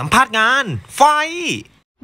สัมภาษณ์งาน ไฟ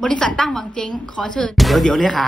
บริษัทตั้งหวังเจ๊งขอเชิญ เดี๋ยวเดี๋ยวเลยค่ะ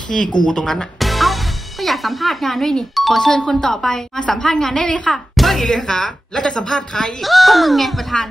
ที่กูตรงนั้นอะเอ้าก็อยากสัมภาษณ์งานด้วยนี่ ขอเชิญคนต่อไปมาสัมภาษณ์งานได้เลยค่ะเฮ้ยเลยค่ะ แล้วจะสัมภาษณ์ใคร ก็มึงไงประธาน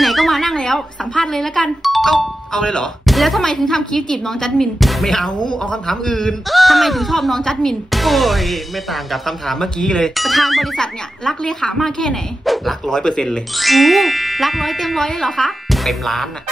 ไหนๆก็มานั่งแล้ว สัมภาษณ์เลยแล้วกัน เอาเอาเลยเหรอ แล้วทำไมถึงทำคลิปจีบน้องจัดมิน ไม่เอา เอาคำถามอื่น ทำไมถึงชอบน้องจัดมิน โอ้ย ไม่ต่างกับคำถามเมื่อกี้เลย ประธานบริษัทเนี่ยรักเลขามากแค่ไหน รักร้อยเปอร์เซ็นต์เลยอู้รักร้อยเต็มร้อยเลยเหรอคะ เต็มล้านอะ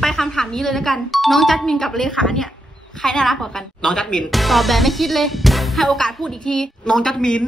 ไปคำถามนี้เลยแล้วกัน น้องจัดมินกับเลขาเนี่ยใครน่ารักกว่ากัน น้องจัดมิน ตอบแบบไม่คิดเลย ให้โอกาสพูดอีกที น้องจัดมิน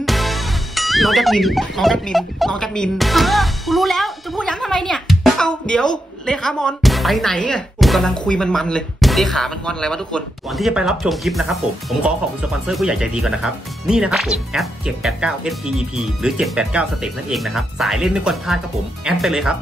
น้องจัดมิน น้องจัดมิน น้องจัดมิน เออ กูรู้แล้ว จะพูดย้ำทำไมเนี่ย เอาเดี๋ยว เลขามอน ไปไหนอะผมกำลังคุยมันๆเลยเลขามันงอนอะไรวะทุกคน ก่อนที่จะไปรับชมคลิปนะครับผม ผมขอขอบคุณสปอนเซอร์ผู้ใหญ่ใจดีก่อนนะครับ นี่นะครับผม แอด789 STEP หรือ 789 Step นั่นเองนะครับ สายเล่นไม่ควรพลาดครับผม แอดไปเลยครับ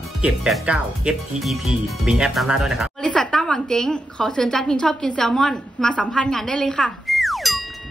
789 STEP มีแอดนำหน้าด้วยนะครับ บริษัทตั้งหวังเจ๊ง ขอเชิญจัดมินชอบกินแซลมอน มาสัมภาษณ์งานได้เลยค่ะ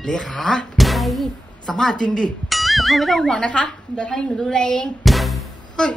เลขาไปสัมภาษณ์จริงดิประธานไม่ต้องห่วงนะคะ เดี๋ยวทางนี้หนูดูแลเอง เฮ้ย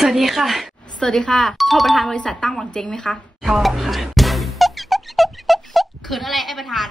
สวัสดีค่ะ สวัสดีค่ะ ชอบประธานบริษัทตั้งหวังเจ๊งไหมคะชอบค่ะเขินอะไรไอ้ประธาน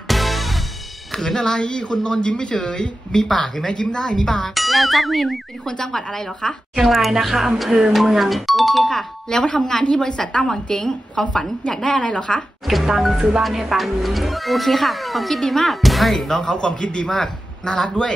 เขินอะไร คนนอนยิ้มไม่เฉย มีปากเห็นไหมยิ้มได้มีปาก แล้วจัดมินเป็นคนจังหวัดอะไรเหรอคะเชียงรายนะคะอำเภอเมือง โอเคค่ะ แล้วมาทำงานที่บริษัทตั้งหวังเจ๊ง ความฝันอยากได้อะไรเหรอคะเก็บตังค์ซื้อบ้านให้ปามีโอเคค่ะ ความคิดดีมาก ใช่ น้องเขาความคิดดีมาก น่ารักด้วย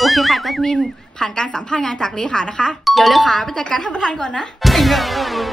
โอเคค่ะจัดมินผ่านการสัมภาษณ์งานจากเลขานะคะ เดี๋ยวเลขาไปจัดการท่านประธานก่อนนะไอ้ยา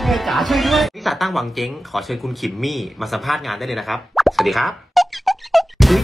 แม่จ๋าช่วยด้วยบริษัทตั้งหวังเจ๊งขอเชิญคุณขิมมี่มาสัมภาษณ์งานได้เลยนะครับ สวัสดีครับอุ๊ย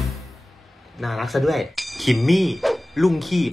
น่ารักซะด้วย ขิมมี่ ลุงขี้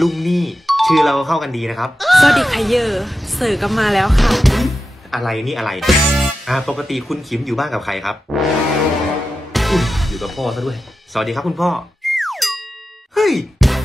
ลุงนี่ ชื่อเราเข้ากันดีนะครับ สวัสดีค่ะเยอเสิร์ฟกลับมาแล้วค่ะ อะไรนี่อะไรอ่าปกติคุณขิมอยู่บ้านกับใครครับอุ้ยอยู่กับพ่อซะด้วย สวัสดีครับคุณพ่อ เฮ้ย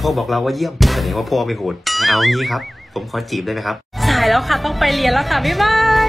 พ่อบอกเราว่าเยี่ยมแสดงว่าพ่อไม่โหดเอางี้ครับ ผมขอจีบได้ไหมครับ สายแล้วค่ะต้องไปเรียนแล้วค่ะบ๊ายบาย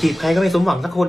จีบใครก็ไม่สมหวังสักคน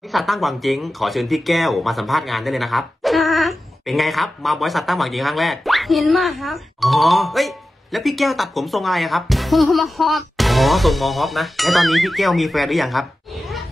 บริษัทตั้งหวังเจ๊งขอเชิญพี่แก้วมาสัมภาษณ์งานได้เลยนะครับ ครับเป็นไงครับ มาบริษัทตั้งหวังเจ๊งครั้งแรก เห็นมากครับ อ๋อเฮ้ย แล้วพี่แก้วตัดผมทรงอะไรอะครับผมมาฮอปอ๋อทรงมอฮอปนะ แล้วตอนนี้พี่แก้วมีแฟนหรือยังครับ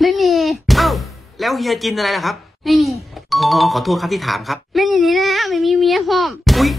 ไม่มี เอ้า แล้วเฮียจินอะไรล่ะครับ ไม่มี อ๋อขอโทษครับที่ถามครับไม่มีนี่นะไม่มีเมียฮอปอุ้ย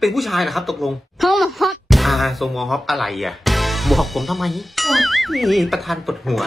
เป็นผู้ชายเหรอครับ ตกลงพ่อมาฮอปอ่าทรงมอฮอปอะไรอะ บอกผมทำไมนี่ประธานปวดหัว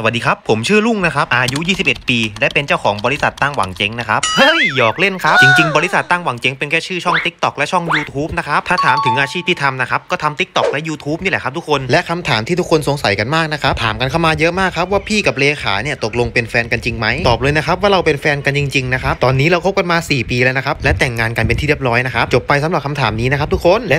สวัสดีครับ ผมชื่อลุงนะครับ อายุ 21 ปี และเป็นเจ้าของบริษัทตั้งหวังเจ๊งนะครับ เฮ้ย หยอกเล่นครับ จริง ๆ บริษัทตั้งหวังเจ๊งเป็นแค่ชื่อช่อง TikTok และช่อง YouTube นะครับ ถ้าถามถึงอาชีพที่ทำนะครับ ก็ทำ TikTok และ YouTube นี่แหละครับทุกคน และคำถามที่ทุกคนสงสัยกันมากนะครับ ถามกันเข้ามาเยอะมากครับว่าพี่กับเลขาเนี่ยตกลงเป็นแฟนกันจริงไหม ตอบเลยนะครับว่าเราเป็นแฟนกันจริงๆนะครับ ตอนนี้เราคบกันมา 4 ปีแล้วนะครับ และแต่งงานกันเป็นที่เรียบร้อยนะครับ จบไปสำหรับคำถามนี้นะครับทุกคน และ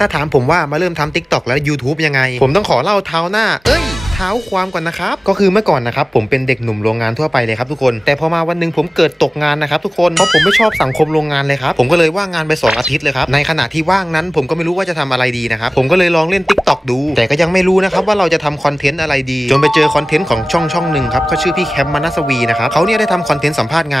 ถ้าถามผมว่ามาเริ่มทำ TikTok และ YouTube ยังไง ผมต้องขอเล่าเท้าหน้าเอ้ย เท้าความก่อนนะครับ ก็คือเมื่อก่อนนะครับผมเป็นเด็กหนุ่มโรงงานทั่วไปเลยครับทุกคน แต่พอมาวันหนึ่งผมเกิดตกงานนะครับทุกคน เพราะผมไม่ชอบสังคมโรงงานเลยครับ ผมก็เลยว่างงานไป 2 อาทิตย์เลยครับ ในขณะที่ว่างนั้นผมก็ไม่รู้ว่าจะทำอะไรดีนะครับ ผมก็เลยลองเล่น t ิ k t o k ดู แต่ก็ยังไม่รู้นะครับว่าเราจะทำคอนเทนต์อะไรดี จนไปเจอคอนเทนต์ของช่องช่องหนึ่งครับเขาชื่อพี่แคมมานัสวีนะครับเขาเนี่ยได้ทำคอนเทนต์สัมภาษณ์งา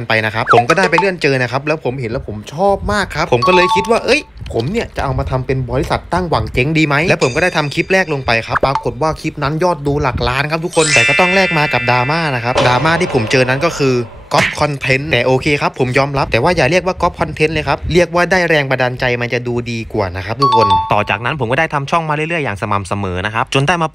นไปนะครับผมก็ได้ไปเลื่อนเจอนะครับแล้วผมเห็นแล้วผมชอบมากครับผมก็เลยคิดว่าเอ้ย ผมเนี่ยจะเอามาทำเป็นบริษัทตั้งหวังเจ๊งดีไหมและผมก็ได้ทำคลิปแรกลงไปครับปรากฏว่าคลิปนั้นยอดดูหลักล้านครับทุกคนแต่ก็ต้องแลกมากับดราม่านะครับดราม่าที่ผมเจอนั้นก็คือ ก๊อป content แต่โอเคครับผมยอมรับแต่ว่าอย่าเรียกว่าก๊อป content เลยครับเรียกว่าได้แรงบันดาลใจมันจะดูดีกว่านะครับทุกคนต่อจากนั้นผมก็ได้ทำช่องมาเรื่อยๆอย่างสม่ำเสมอนะครับจนได้มาเ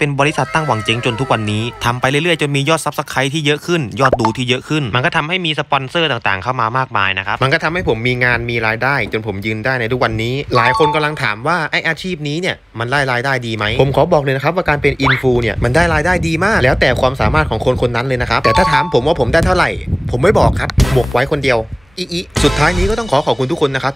ป็นบริษัทตั้งหวังเจ๊งจนทุกวันนี้ทำไปเรื่อยๆจนมียอด subscribe ที่เยอะขึ้น ยอดดูที่เยอะขึ้น มันก็ทำให้มีสปอนเซอร์ต่างๆ เข้ามามากมายนะครับมันก็ทำให้ผมมีงานมีรายได้ จนผมยืนได้ในทุกวันนี้ หลายคนกำลังถามว่าไอ้อาชีพนี้เนี่ยมันได้รายได้ดีไหมผมขอบอกเลยนะครับว่าการเป็น influ เนี่ยมันได้รายได้ดีมาก แล้วแต่ความสามารถของคนคนนั้นเลยนะครับแต่ถ้าถามผมว่าผมได้เท่าไหร่ ผมไม่บอกครับบวกไว้คนเดียวอีอีสุดท้ายนี้ก็ต้องขอขอบคุณทุกคนนะครับ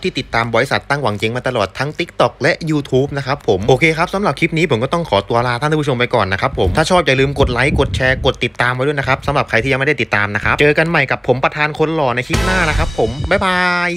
ที่ติดตามบริษัทตั้งหวังเจงมาตลอดทั้ง TikTok และ YouTube นะครับผม โอเคครับสำหรับคลิปนี้ผมก็ต้องขอตัวลาท่านผู้ชมไปก่อนนะครับผม ถ้าชอบอย่าลืมกดไลค์ กดแชร์ กดติดตามไว้ด้วยนะครับสำหรับใครที่ยังไม่ได้ติดตามนะครับ เจอกันใหม่กับผมประธานคนหล่อในคลิปหน้านะครับผม บ๊ายบาย